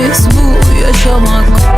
deriz bu yaşamak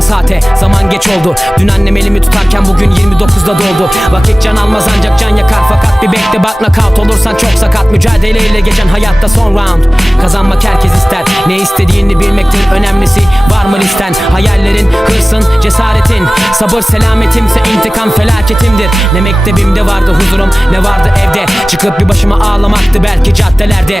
saate Zaman geç oldu. Dün annem elimi tutarken bugün 29'da doldu Vakit can almaz ancak can yakar. Fakat bir bekle bak knockout olursan çok sakat. Mücadeleyle geçen hayatta son round. Kazanmak herkes ister. Ne istediğini bilmektir önemlisi Var mı listen? Hayallerin, hırsın, cesaretin. Sabır selametimse intikam felaketimdir. Ne mektebimde vardı huzurum ne vardı evde. Çıkıp bir başıma ağlamaktı belki caddelerde.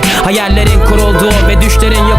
Hayallerin kurulduğu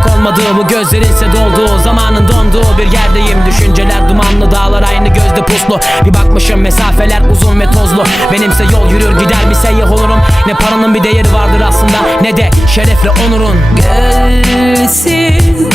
yok olmadığı Bu gözlerinse dolduğu zamanın donduğu bir yerdeyim. Düşünceler dumanlı. Dağlar aynı gözde puslu. Bir bakmışım mesafeler uzun ve tozlu. Benimse yol yürür gider bir seyyah olurum. Ne paranın bir değeri vardır aslında ne de şerefle onurun. Gelsin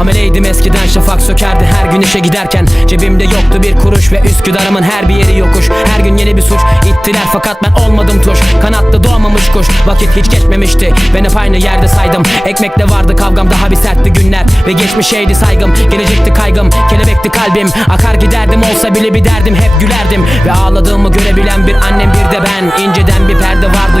Ameleydim eskiden şafak sökerdi her gün işe giderken. Cebimde yoktu bir kuruş ve Üsküdar'ımın her bir yeri yokuş. Her gün yeni bir suç ittiler fakat ben olmadım tuş. Kanatlı doğmamış kuş vakit hiç geçmemişti. Ben hep aynı yerde saydım. Ekmekle vardı kavgam daha bir sertti günler. Ve geçmişeydi saygım gelecekti kaygım Kelebekti kalbim. Akar giderdim olsa bile bir derdim Hep gülerdim. Ve ağladığımı görebilen bir annem bir de ben. İnceden bir perde vardı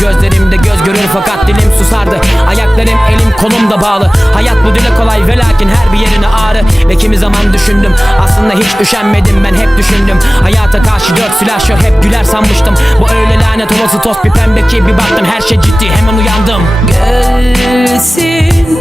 gözlerimde göz görür fakat dilim susardı. Ayaklarım elim kolum da bağlı. Hayat bu dile kolay ve lakin her bir yerine ağrı. Ve kimi zaman düşündüm. Aslında hiç üşenmedim. Ben hep düşündüm. Hayata karşı dört silahşör hep güler sanmıştım. Bu öyle lanet olası toz bir pembe ki bir baktım her şey ciddi. Hemen uyandım. Gelsin.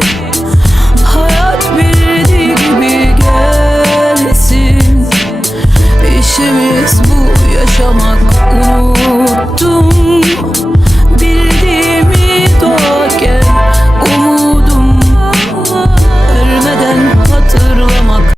Hayat bildiği gibi gelsin. İşimiz bu yaşamak unuttum